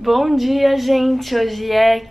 Bom dia, gente! Hoje é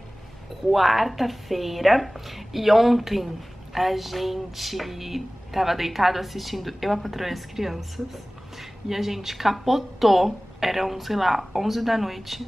quarta-feira e ontem a gente tava deitado assistindo Eu, a Patroa e as Crianças e a gente capotou, eram, sei lá, 11 da noite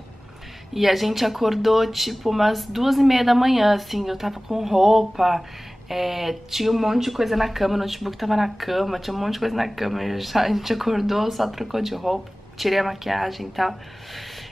e a gente acordou tipo umas duas e meia da manhã, assim, eu tava com roupa, é, tinha um monte de coisa na cama, o notebook tava na cama, tinha um monte de coisa na cama, a gente acordou, só trocou de roupa, tirei a maquiagem e tal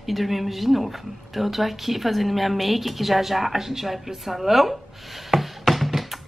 e dormimos de novo. Então eu tô aqui fazendo minha make, que já já a gente vai pro salão.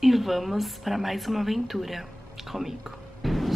E vamos pra mais uma aventura comigo.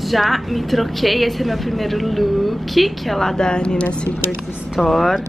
Já me troquei, esse é meu primeiro look, que é lá da Nina Secret Store.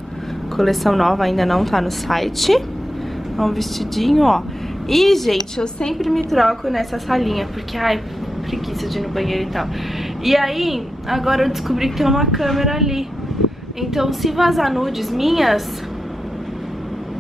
Coleção nova, ainda não tá no site. É um vestidinho, ó. E, gente, eu sempre me troco nessa salinha, porque, ai, preguiça de ir no banheiro e tal. E aí, agora eu descobri que tem uma câmera ali. Então, se vazar nudes minhas,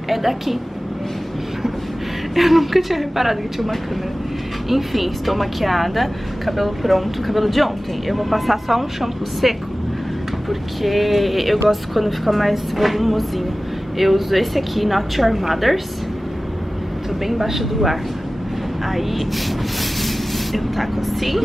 é daqui. Eu nunca tinha reparado que tinha uma câmera. Enfim, estou maquiada, cabelo pronto, cabelo de ontem. Eu vou passar só um shampoo seco, porque eu gosto quando fica mais volumosinho. Eu uso esse aqui, Not Your Mother's. Tô bem embaixo do ar. Aí eu taco assim.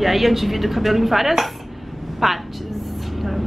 E aí eu divido o cabelo em várias partes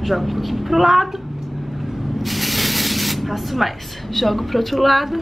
jogo um pouquinho pro lado, passo mais, jogo pro outro lado,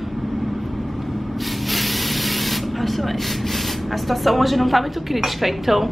passo mais. A situação hoje não tá muito crítica, então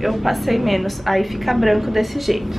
eu passei menos, aí fica branco desse jeito.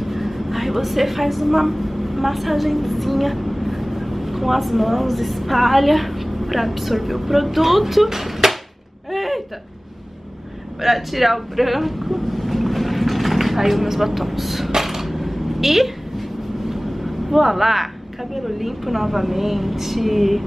Aí você faz uma massagenzinha com as mãos, espalha pra absorver o produto. Eita! Pra tirar o branco. Aí os meus batons. E voilá, cabelo limpo novamente.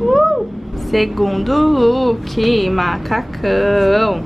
Uh! Segundo look, macacão.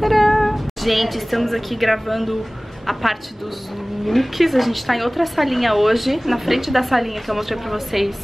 Tadã! Gente, estamos aqui gravando a parte dos looks. A gente tá em outra salinha hoje, na frente da salinha que eu mostrei pra vocês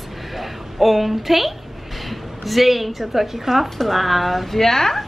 ontem. Gente, eu tô aqui com a Flávia.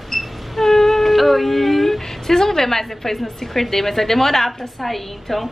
Oi! Vocês vão ver mais depois no Secret Day, mas vai demorar pra sair, então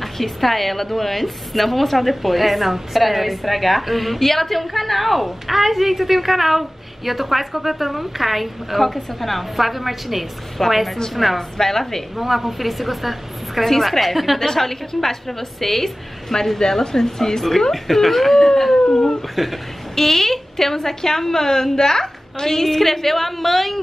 aqui está ela do antes. Não vou mostrar o depois. É, não. Pra não estragar. Uhum. E ela tem um canal. Ai, gente, eu tenho um canal. E eu tô quase completando um K, hein? Qual que é seu canal? Flávia Martinez. Flávia com S Martinez. no final. Vai lá ver. Vamos lá conferir se gostar. Se inscreve Se lá. inscreve. Vou deixar o link aqui embaixo pra vocês. Marisela, Francisco. Uh! E temos aqui a Amanda, que inscreveu a mãe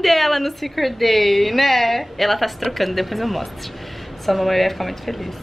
dela no Secret Day, né? Ela tá se trocando, depois eu mostro. Sua mamãe vai ficar muito feliz.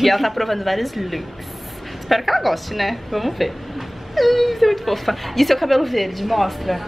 E ela tá provando vários looks. Espero que ela goste, né? Vamos ver. Ai, Você é muito fofa. E seu cabelo verde, mostra.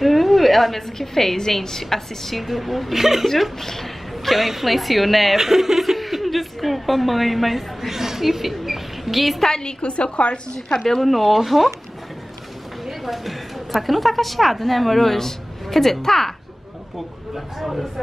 Uh, ela mesma que fez, gente, assistindo o vídeo que eu influencio, né? Desculpa, mãe, mas enfim. Gui está ali com seu corte de cabelo novo. Só que não tá cacheado, né, amor, hoje? Quer dizer, tá. Um pouco.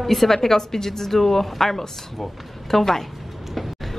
E você vai pegar os pedidos do almoço? Vou. Então vai.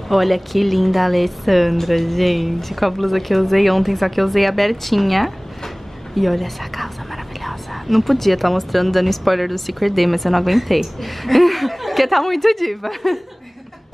Olha que linda a Alessandra, gente. Com a blusa que eu usei ontem, só que eu usei abertinha. E olha essa calça maravilhosa. Não podia estar mostrando, dando spoiler do Secret Day, mas eu não aguentei. Porque tá muito diva.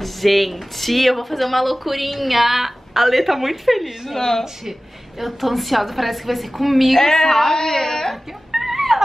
Gente, eu vou fazer uma loucurinha. A Lê tá muito feliz, né? Gente, eu tô ansiosa. Parece que vai ser comigo, É. sabe?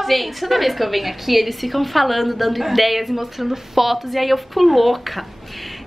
Gente, toda vez que eu venho aqui, eles ficam falando, dando ideias e mostrando fotos, e aí eu fico louca.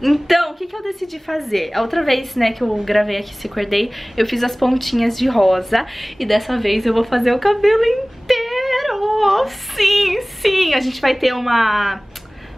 Então, o que, que eu decidi fazer? A outra vez, né, que eu gravei aqui Secret Day, eu fiz as pontinhas de rosa, e dessa vez eu vou fazer o cabelo inteiro. Sim, sim, a gente vai ter uma...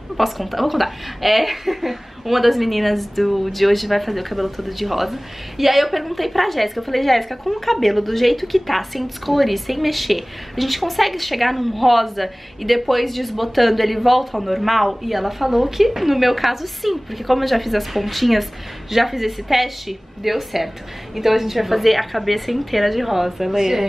Não posso contar, vou contar. É, uma das meninas do, de hoje vai fazer o cabelo todo de rosa. E aí eu perguntei pra Jéssica, eu falei, Jéssica, com o cabelo do jeito que tá, sem descolorir, sem mexer, a gente consegue chegar num rosa e depois desbotando ele volta ao normal? E ela falou que no meu caso sim, porque como eu já fiz as pontinhas, já fiz esse teste, deu certo. Então a gente vai fazer a cabeça inteira de rosa, Leia.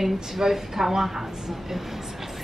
Gente, vai ficar um arraso. Eu tô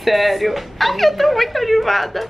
Sério. Ai, eu tô muito animada.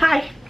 Ai.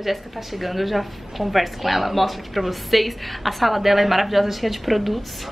A Jéssica tá chegando, eu já converso com ela, mostro aqui pra vocês. A sala dela é maravilhosa, cheia de produtos.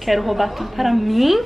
Quero roubar tudo para mim.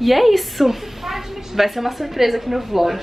E é isso. Vai ser uma surpresa aqui no vlog.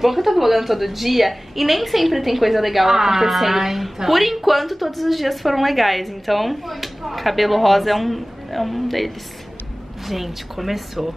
Bom que eu tô vlogando todo dia e nem sempre tem coisa legal Ah, acontecendo. então. Por enquanto, todos os dias foram legais. Então, cabelo rosa é um, é um deles. Gente, começou.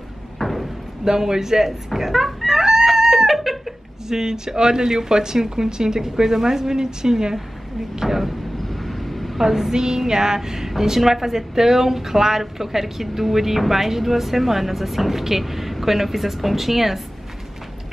Dá um oi, Jéssica. Gente, olha ali o potinho com tinta, que coisa mais bonitinha. Aqui, ó. Rosinha. A gente não vai fazer tão claro, porque eu quero que dure mais de duas semanas, assim, porque quando eu fiz as pontinhas,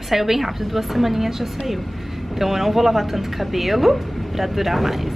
saiu bem rápido, duas semaninhas já saiu. Então eu não vou lavar tanto cabelo pra durar mais.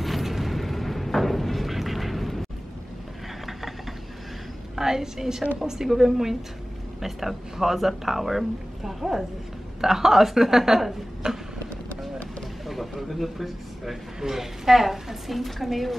Ai, gente, eu não consigo ver muito. Mas tá rosa power. Tá rosa? Tá rosa. Tá rosa? Segue. É, assim fica meio...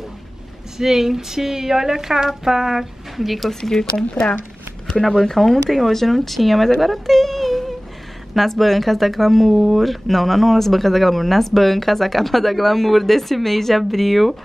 Gente, olha a capa. Ninguém conseguiu ir comprar. Fui na banca ontem, hoje não tinha, mas agora tem. Nas bancas da Glamour. Não, não, não nas bancas da Glamour. Nas bancas, a capa da Glamour desse mês de abril.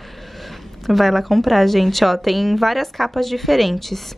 Vai lá comprar, gente, ó. Tem várias capas diferentes.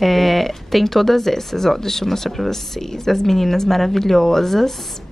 É, tem todas essas, ó. Deixa eu mostrar pra vocês. As meninas maravilhosas.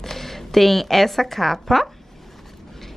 Tem essa capa.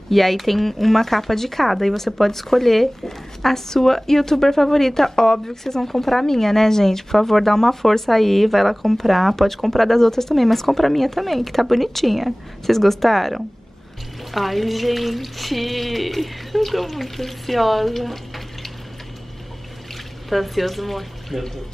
E aí tem uma capa de cada. E você pode escolher a sua youtuber favorita. Óbvio que vocês vão comprar a minha, né, gente? Por favor, dá uma força aí, vai lá comprar. Pode comprar das outras também, mas compra a minha também, que tá bonitinha. Vocês gostaram? Ai, gente. Eu tô muito ansiosa. Tá ansioso, amor? Meu Deus.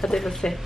Cadê você?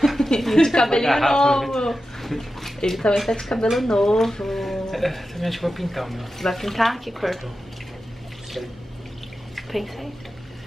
de cabelinho Garrafa, novo. Ele também tá de cabelo novo. Também acho que vou pintar o meu. Vai pintar? Que cor? Sei. Pensa aí.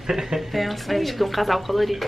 Pensa aí. Acho que é um casal colorido.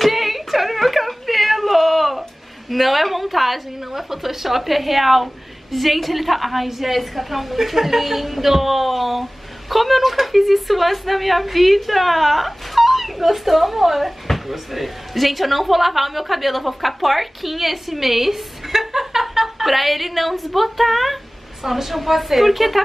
Gente, olha o meu cabelo! Não é montagem, não é Photoshop, é real. Gente, ele tá... Ai, Jéssica, tá muito lindo! Como eu nunca fiz isso antes na minha vida! Ai, gostou, amor? Gostei. Gente, eu não vou lavar o meu cabelo, eu vou ficar porquinha esse mês. pra ele não desbotar. Só no shampoo seco. Porque tá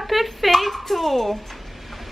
perfeito.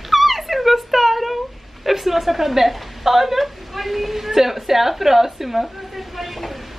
Ai, vocês gostaram? Eu preciso mostrar pra Beth. Olha. Você, você é a próxima.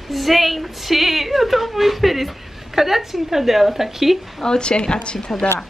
Gente, eu tô muito feliz. Cadê a tinta dela? Tá aqui? Olha a tin- a tinta da...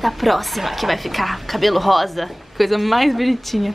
Da próxima, que vai ficar cabelo rosa. Coisa mais bonitinha.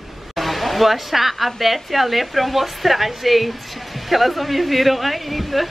Vou achar a Beth e a Lê pra eu mostrar, gente. Que elas não me viram ainda.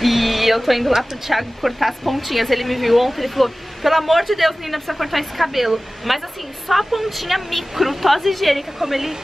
E eu tô indo lá pro Thiago cortar as pontinhas. Ele me viu ontem, ele falou, pelo amor de Deus, menina, precisa cortar esse cabelo. Mas assim, só a pontinha micro, tosse higiênica, como ele,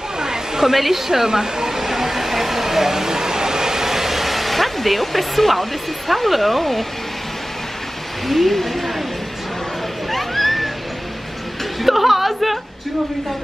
como ele chama. Cadê o pessoal desse salão? Tô rosa. Tira o avental.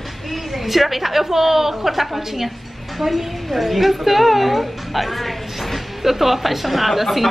Tira a avental. Eu vou cortar a pontinha. Gostou? Ai, gente. Eu tô apaixonada, assim.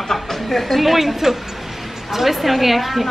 Muito. Deixa eu ver se tem alguém aqui.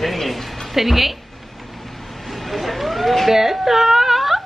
Tem ninguém. Tem ninguém? Beta!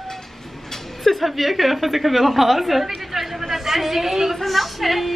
Você sabia que eu ia fazer cabelo rosa? No vídeo de hoje eu vou dar 10 dicas pra você não ter.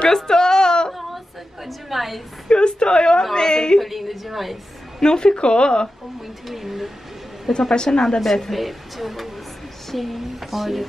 Gostou? Nossa, ficou demais. Gostou, eu Nossa, amei. ficou lindo demais. Não ficou? Ficou muito lindo. Eu tô apaixonada, Beta. Verde, uma luz. Gente. Olha.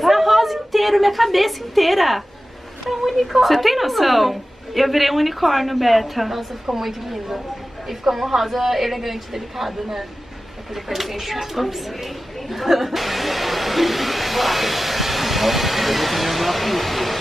Tá rosa inteiro, minha cabeça inteira. É um unicórnio. Você tem noção? Eu virei um unicórnio, Beta. Nossa, ficou muito lindo. E ficou um rosa elegante, delicado, né? Aquele coisa assim. Ups. Olha!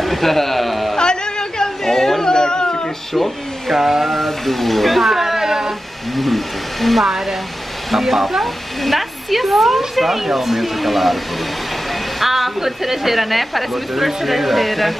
Olha meu cabelo. Olha, que fiquei chocado. Mara. Mara. Tá papo. Nasci assim, Tá gente. realmente aquela árvore. Ah, flor de cerejeira, né? Parece muito flor de cerejeira.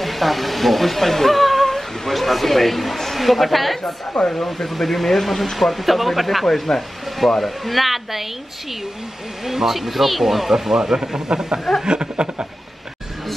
Bom, Depois faz dois. Depois faz o baby. Vou cortar agora antes? já tá, agora não fez o baby mesmo, a gente corta e Então faz o baby depois, né? Bora. Nada, hein, tio? Um, um Nossa, tiquinho. microponta, bora.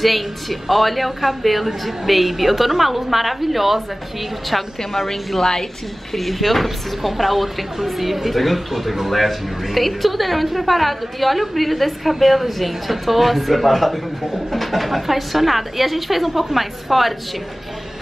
Gente, olha o cabelo de baby. Eu tô numa luz maravilhosa aqui. O Thiago tem uma ring light incrível, que eu preciso comprar outra, inclusive. Tem tudo, tem lasting ring. Tem tudo, ele é muito preparado. E olha o brilho desse cabelo, gente. Eu tô assim, Preparado é bom. apaixonada. E a gente fez um pouco mais forte,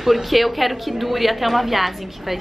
porque eu quero que dure até uma viagem que vai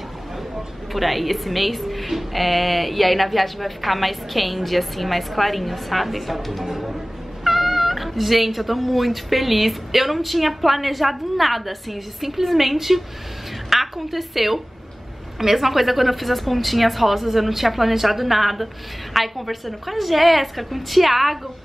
por aí esse mês. É, e aí na viagem vai ficar mais candy, assim, mais clarinho, sabe? Gente, eu tô muito feliz. Eu não tinha planejado nada, assim, simplesmente aconteceu. Mesma coisa quando eu fiz as pontinhas rosas, eu não tinha planejado nada. Aí conversando com a Jéssica, com o Thiago,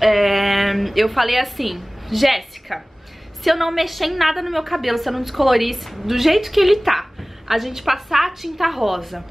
é, eu falei assim, Jéssica, se eu não mexer em nada no meu cabelo, se eu não descolorir do jeito que ele tá, a gente passar a tinta rosa,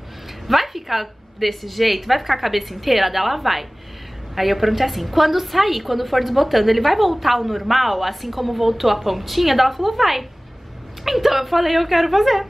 vai ficar desse jeito? Vai ficar a cabeça inteira? Dela vai. Aí eu perguntei assim, quando sair, quando for desbotando, ele vai voltar ao normal, assim como voltou a pontinha? Ela falou, vai. Então eu falei, eu quero fazer,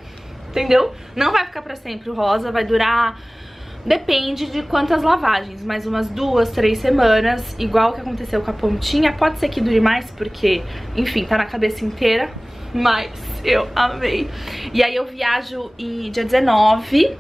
entendeu? Não vai ficar pra sempre o rosa, vai durar... Depende de quantas lavagens, mais umas duas, três semanas, igual que aconteceu com a pontinha. Pode ser que dure mais, porque, enfim, tá na cabeça inteira, mas eu amei. E aí eu viajo em dia 19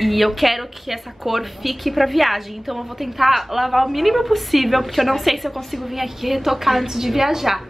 e eu quero que essa cor fique pra viagem. Então eu vou tentar lavar o mínimo possível, porque eu não sei se eu consigo vir aqui retocar antes de viajar.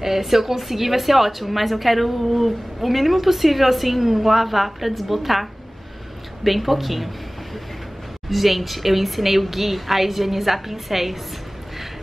É, se eu conseguir vai ser ótimo, mas eu quero o mínimo possível, assim, lavar pra desbotar bem pouquinho. Gente, eu ensinei o Gui a higienizar pincéis.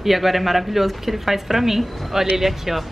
E agora é maravilhoso porque ele faz pra mim. Olha ele aqui, ó.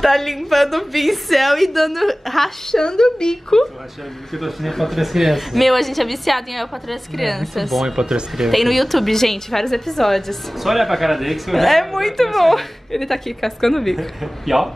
Tá limpando o pincel e dando, rachando o bico. Eu acho que eu tô assistindo pra três crianças. Meu, a gente é viciado em Eu Patrulha as Crianças. Muito bom ir pra três crianças. Tem no YouTube, gente, vários episódios. Só olhar pra cara dele que você vai É muito bom. Ele tá aqui cascando o bico. E ó.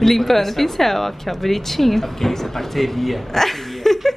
Limpando o pincel, aqui ó, bonitinho. Sabe o que é isso? É parceria. Parceria.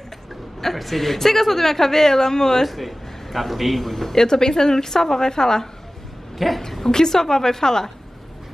parceria Você gostou do meu cabelo, amor? Gostei. Tá bem bonito. Eu tô pensando no que sua avó vai falar. Quer? O que sua avó vai falar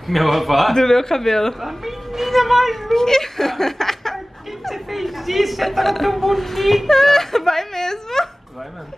Meu avó? do meu cabelo? A menina maluca! Por que você fez isso? Você tá tão bonita! Vai mesmo. Vai, mano.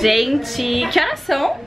Gente, que horas são?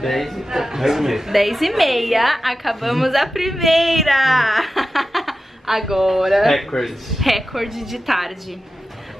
Dez e pouco. Dez e meia. 10 e meia, acabamos a primeira. Agora, Recorde. recorde de tarde.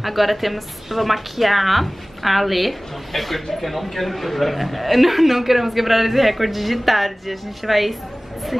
Agora temos, eu vou maquiar a Ale. Recorde que eu não quero quebrar. Não, não queremos quebrar esse recorde de tarde. A gente vai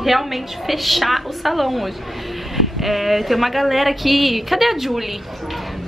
realmente fechar o salão hoje. É, tem uma galera aqui. Cadê a Julie?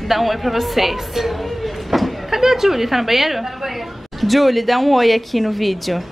Dá um oi pra vocês. Cadê a Julie? Tá no banheiro? Tá no banheiro. Julie, dá um oi aqui no vídeo.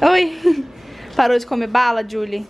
Oi. Parou de comer bala, Julie?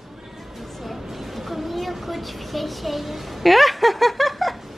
Comi o cut, fiquei cheia.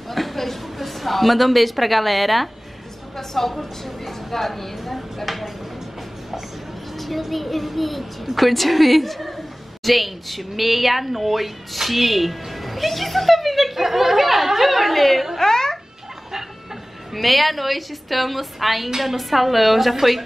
Manda um beijo pro pessoal. Manda um beijo pra galera. Diz pro pessoal curtir o vídeo da Nina, da ver o vídeo. Curte o vídeo. Gente, meia-noite. O que, que você tá vindo aqui lugar, Julie? Hã? Meia-noite, estamos ainda no salão. Já foi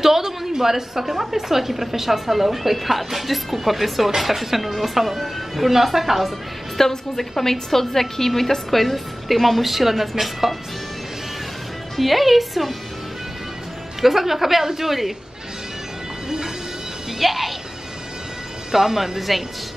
todo mundo embora. Só tem uma pessoa aqui pra fechar o salão. Coitada. Desculpa a pessoa que está fechando o meu salão. Por nossa causa. Estamos com os equipamentos todos aqui, muitas coisas. Tem uma mochila nas minhas costas. E é isso. Gostou do meu cabelo, Julie? Yay! Tô amando, gente.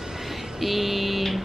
E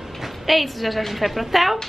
é isso, já já a gente vai pro hotel.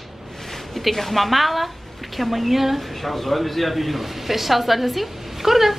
E tem que arrumar mala, porque amanhã Fechar os olhos e abrir de novo. fechar os olhos assim, acordar.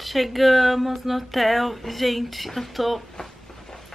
Chegamos no hotel. Gente, eu tô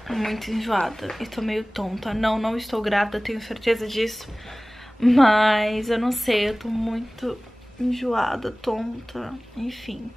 muito enjoada e tô meio tonta. Não, não estou grávida, tenho certeza disso. Mas eu não sei, eu tô muito enjoada, tonta. Enfim,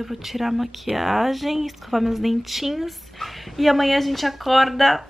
eu vou tirar a maquiagem, escovar meus dentinhos. E amanhã a gente acorda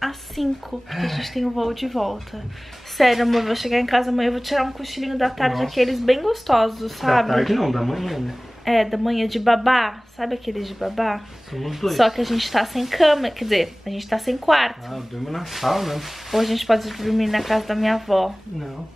às 5, porque a gente tem o voo de volta. Sério, amor, eu vou chegar em casa amanhã, eu vou tirar um cochilinho da tarde, Nossa. aqueles bem gostosos, sabe? Da tarde não, da manhã, né? É, da manhã de babá. Sabe aqueles de babá? Somos dois. Só que a gente tá sem cama, quer dizer, a gente tá sem quarto. Ah, eu durmo na sala, né? Ou a gente pode dormir na casa da minha avó. Não.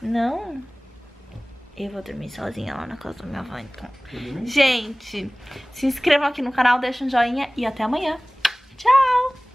Não? Eu vou dormir sozinha lá na casa da minha avó, então. Gente, se inscrevam aqui no canal, deixem um joinha e até amanhã. Tchau!